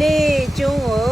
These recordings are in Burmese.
နေ့ကျွန်းကို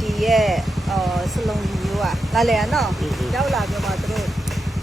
ဒီရဲ့အော်ဆလုံလူမျိုးอ่ะလာလေရနော်ရောက်လာပြောမှာသူတို့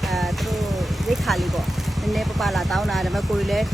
အဲသူတို့ရိတ်ခါလေးပေါ့နည်းနည်းပပလာတောင်းတာဒါပေမဲ့ကိုကြီးလည်း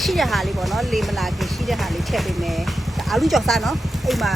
ရှိတဲ့ဟာလေးပေါ့နော်လေမလာခင်ရှိတဲ့ဟာလေးထည့်ပေးမယ်အာလူကြော်စားနော်အိမ်မှာ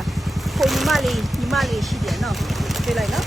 ကိုညီမလေးညီမလေးရှိတယ်နော်ပြေးလိုက်နော်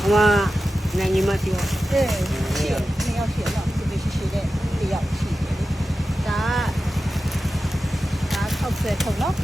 ဟိုမှာနိုင်ညီမရှိရောအေးရှိရောနှစ်ယောက်ရှိရောနော်ဒီရှိရှိတဲ့တစ်ယောက်ရှိတယ်ဒါ 60ထုံနော်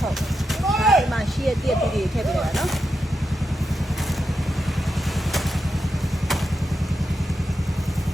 ထုံဒါအိမ်မှာရှိတဲ့တည့်တည့်ထည့်ပေးရနော်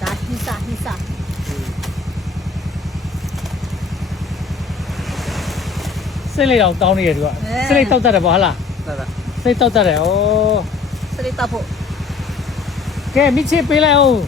ဒါဟိစာဟိစာစိတ်လေးအောင်တောင်းနေရသူကစိတ်လေးတောက်တတ်တယ်ပေါ့ဟာလားဟုတ်လားစိတ်တောက်တတ်တယ်ဩစရိတ်တော့ဖို့ကဲမိချစ်ပေးလိုက်အောင်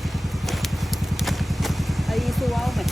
အရေးဆိုအောင်မယ်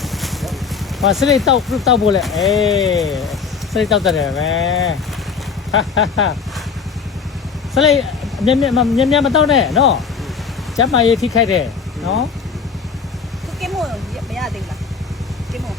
ဟာစိတ်လေးတောက်တောက်ဖို့လေအေးစိတ်တောက်တတ်တယ်ပဲဟာဟာဟာစိတ်လေးမြက်မြက်မြက်မြက်မတောက်နဲ့နော်ကျမရေးထိခိုက်တယ်နော်သူကင်းမို့မရသေးဘူးလားကင်းမို့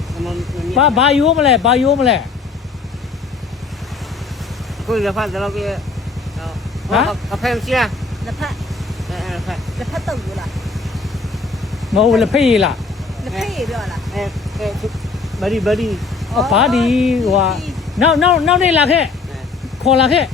ဘာဘာယူမလဲဘာယူမလဲကိုရဖတ်တော့ပြေဟမ်ကဖဲမရှိလားလက်ဖက်အဲဖက်လက်ဖက်တုပ်လို့လားမဟုတ်လက်ဖေးလားလက်ဖက်ရပြောလားအဲအဲ ဘဒီဘဒီဘာဒီဟိုဟာနောက်နောက်နောက်နေလာခဲ့ခေါ်လာခဲ့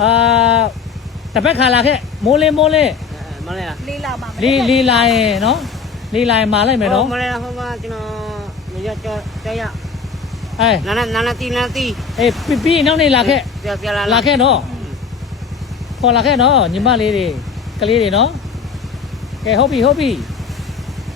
အာတပတ်ခါလာခဲ့မိုးလင်းမိုးလင်းမလဲလားလေးလာမှာလေးလေးလာရင်နော်လေးလာရင်မာလိုက်မယ်နော်မလဲဟိုမှာကျွန်တော်မရကြကြရအဲနာနာနာနာတီနာတီအေးပြပြနောက်နေလာခဲ့ပြပြလာလာခဲ့နော်ခေါ်လာခဲ့နော်ညီမလေးတွေကလေးတွေနော်ကဲဟုတ်ပြီဟုတ်ပြီ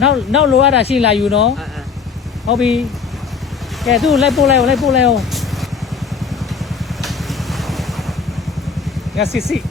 နောက်နောက်လိုရတာရှိလာယူနော်အဲဟုတ်ပြီ ကဲသူ့လိုက်ပို့လိုက်အောင်လိုက်ပို့လိုက်အောင်ငါစစ်စစ်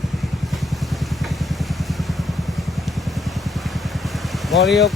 ဘော်ရီယို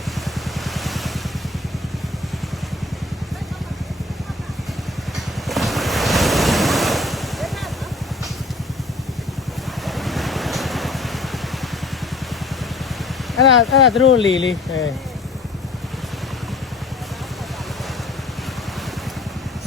အဲ့ဒါအဲ့ဒါသူတို့လေလေအဲ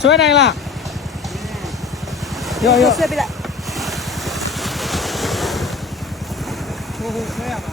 ဆွဲနိုင်လားရောရောဆွဲပြလိုက်ဟိုဟိုဆွဲရပါ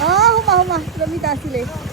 အော်ဟိုမှာဟို မှာကီလိုမီတာစီလေး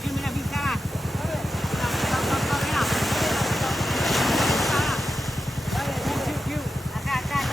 ဒီမနာပြီးသားအခါခါခ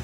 ါ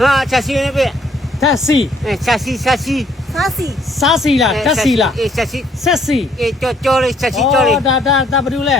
ဟိုမှာအနောက်မှာကီလိုမီတာစီတိုက်နေအခုဘာဘာယူမလို့လဲဟာချက်စီနေပြီတက်စီအဲချက်စီချက်စီစားစီစားစီလားတက်စီလားအေးချက်စီဆက်စီအေးကြောကြောလေးချက်စီကြောလေးဩဒါဒါဒါဘာလို့လဲ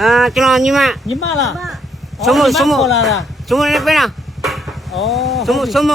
အာကျွန်တော်ညီမညီမလားမဩဆုံးမညီဆုံးမခေါ်လာတာစုံနေပြီလားဩစုံစုံမ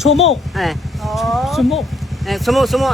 ချုံမုံအဲအော်ချုံမုံအဲစုံမစုံမ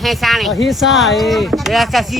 ဟဲစားနေဟေးစားအေးရချက်စီ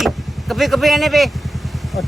ကပိကပိနေပြီ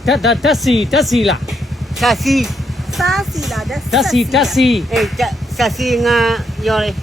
တက်တက်တက်စီတက်စီလားချက် စီစားစီလားဓာတ်တက်စီတက်စီအေးချက်စီငါရောလေး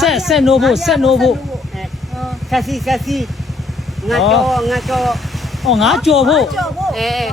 ဆက်ဆက်နိုးဖို့ဆက်နိုးဖို့အဲအော်ချက်စီချက်စီငါကြောငါကြောဩငါကြော်ဖို့ကြော်ဖို့အေး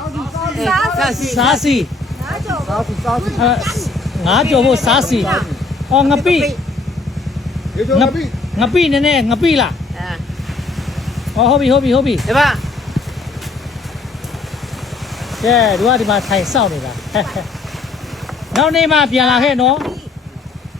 စားစီစားစီငါကြော်ဖို့အဲငါကြော်ဖို့စားစီဩငပိရေကျော်ငပြီငပိနည်းနည်းငပိလားအဲဩဟုတ်ပြီဟုတ်ပြီဟုတ်ပြီဒီပါ ကဲဒီကဒီမှာထိုင်စောင့်နေတာနောက်နေ့မှပြန်လာခဲ့နော်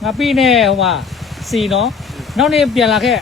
ငါပြီးနေဟိုမှာစီနော်နောက်နေ့ပြန်လာခဲ့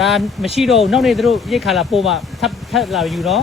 ဒါမရှိတော့ဘူးနောက်နေ့သူတို့ရိတ်ခါလာပို့မှထပ်ထပ်လာယူနော်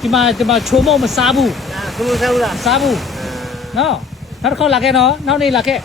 ဒီမှာဒီမှာချိုးမုံမစားဘူးခုမစားဘူးလားမစားဘူးနော်နောက်တစ်ခေါက်လာခဲ့နော်နောက်နေ့လာခဲ့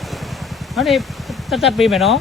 နောက်နေ့တက်တက်ပေးမယ်နော်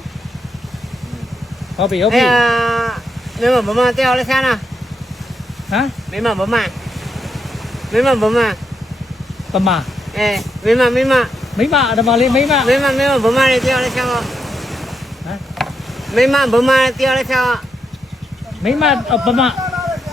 ဟုတ်ပြီဟုတ်ပြီအဲမမဘမတဲအောင်လဲဆန်းလားဟမ်မမဘမ မမဘမပမာအအဲမိမမိမမိမအဓမ္မလေးမိမမိမမိမဘမလေးတရားလေးချောင်းဟမ်မိမဘမလေးတရားလေးချောင်းမိမအပမ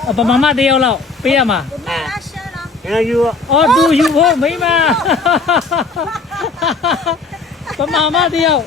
အပမမတယောက်လောက်ပေးရမှာဘုမလားရှာလားကျွန်တော်ယူအော်တူယူဖို့မိမပမမတယောက်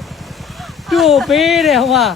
သူ့ကိုပေးတယ်ဟိုမှာ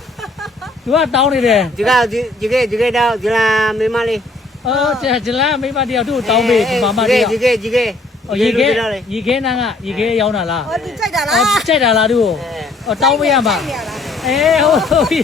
သူကတောင်းနေတယ်ဒီကဒီကဒီကတော့ဒီလာမိမလေး အော်ကျကျလာမိမတယောက်သူ့ကိုတောင်းပေးပမမတယောက်ဒီကဒီကအော်ရေခဲရေခဲနန်းကရေခဲရောင်းတာလားဟောသူကြိုက်တာလားအော်ကြိုက်တာလားသူ့ကိုအော်တောင်းပေးရမှာကြိုက်နေရလားအေးဟုတ်ဟုတ်ပြီ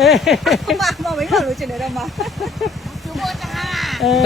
အေးမမမိမလို့ချင်တယ်တော့မ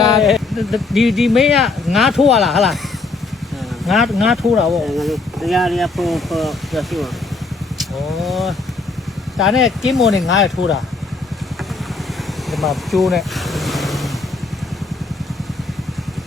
ဒါဒီဒီမေးကငါးထိုးရလားဟလားငါးငါးထိုးတာဗောတရားလေးပို့ပို့ရရှိပါဩဒါနဲ့ကင်းမွန်နဲ့ငါးရထိုးတာ ဒီမှာကျိုးနဲ့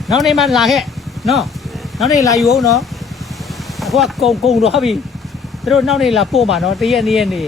နောက်နေ့မှလာခဲ့နော်နောက်နေ့လာယူအောင်နော်အခုကကုံကုံတော့ဟုတ်ပြီသူတို့နောက်နေ့လာပို့မှာနော်တရက်နေ့ရက်နေ့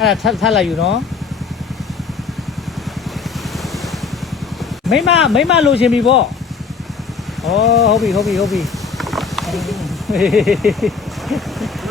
အဲ့ဒါထပ်ထပ်လာယူနော်မိမမိမလိုချင်ပြီဗောဩဟုတ်ပြီဟုတ်ပြီဟုတ်ပြီ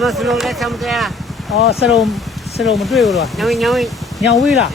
မစလုံးလေးချမ်းတဲ့อ๋อစလုံးစလုံးမတွေ့ဘူးလားညောင်းညောင်းညောင်ဝေးလား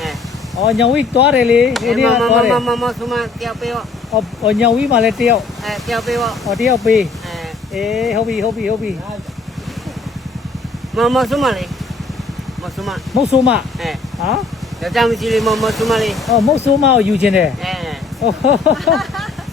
အော်ညောင်ဝီသွားတယ်လေဟိုနေ့ကသွားတယ်မမမမဆုမတယောက်ပေးပေါ့အော်ညောင်ဝီမှာလည်းတယောက်အဲတယောက်ပေးပေါ့အော်တယောက်ပေးအဲအေးဟုတ်ပြီဟုတ်ပြီဟုတ်ပြီမမဆုမလေမဆုမမဆုမအဲဟာကြောင်ကြီးလေမမဆုမလေအော်မဆုမကိုယူခြင်းတယ်အဲ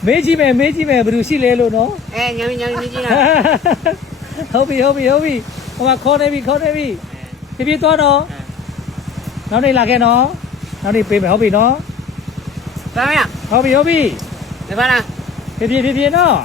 မေးကြည့်မယ်မေးကြည့်မယ်ဘယ်သူရှိလဲလို့နော်အဲညောင်ညောင်ကြီးလားဟုတ်ပြီဟုတ်ပြီဟုတ်ပြီဟိုမှာခေါ်နေပြီခေါ်နေပြီပြပြသွားတော့နောက်နေ့လာခဲ့နော် နောက်နေ့ပေးမယ်ဟုတ်ပြီနော်ဘာမလဲဟုတ်ပြီဟုတ်ပြီဒီပါလား ပြပြပြပြနော်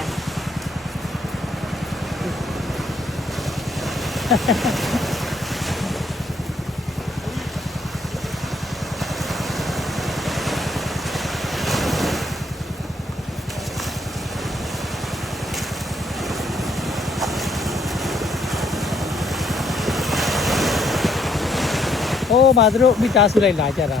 အဲဟိုမှာသူတို့မိသားစုလိုက်လာကြတာ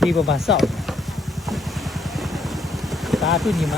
ဒီပေါ်မှာစောက်ဒါသူညီမ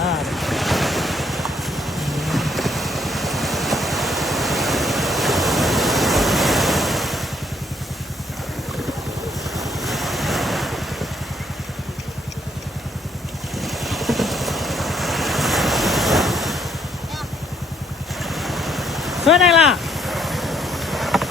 ဆွဲနိုင်လား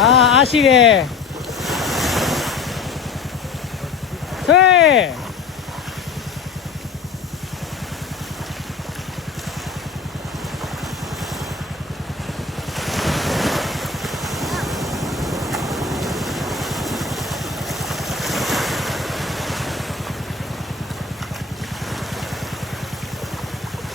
အာအားရှိတယ် ဆွဲ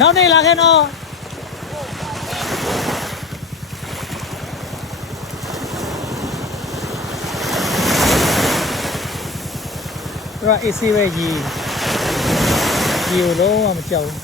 နောက်နေလာခဲ့ သူက AC ပဲရီရီကိုလုံးဝမကြောက်ဘူး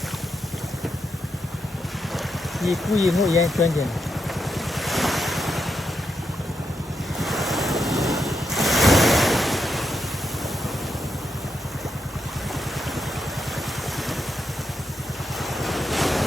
ရီကူရီမှုအရင်ကျွမ်းကျင်တယ်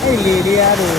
အဲ့လေလေးအားတို့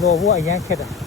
လော်ဖို့အရင်ခက်တာ